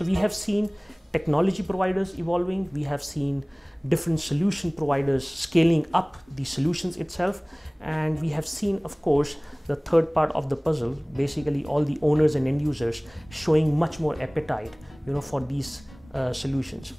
So we have seen technology providers evolving, we have seen different solution providers scaling up the solutions itself, and we have seen, of course, the third part of the puzzle, basically all the owners and end users showing much more appetite, you know, for these uh, solutions.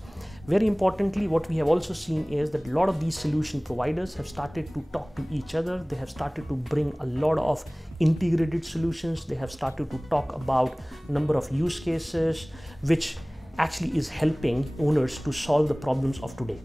Very importantly, what we have also seen is that a lot of these solution providers have started to talk to each other. They have started to bring a lot of integrated solutions. They have started to talk about number of use cases, which actually is helping owners to solve the problems of today.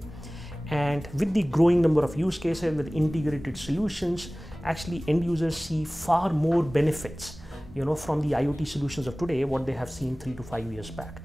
And with the growing number of use cases with integrated solutions, actually end users see far more benefits, you know, from the IoT solutions of today, what they have seen three to five years back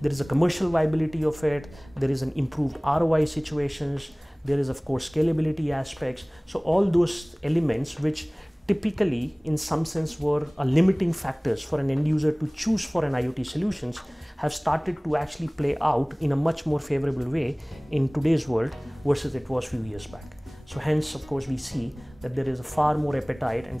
there is a commercial viability of it. There is an improved roi situations. There is of course scalability aspects. So all those elements which typically in some sense were a limiting factors for an end user to choose for an iot solutions have started to actually play out in a much more favorable way in today's world versus it was few years back. So hence of course we see that there is a far more appetite and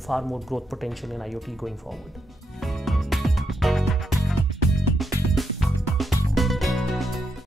far more growth potential in iot going forward